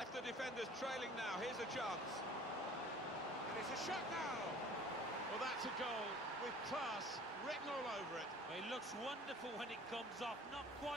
Left the defenders trailing now. Here's a chance. And it's a shot now. Well, that's a goal with class written all over it. It looks wonderful when it comes off, not quite.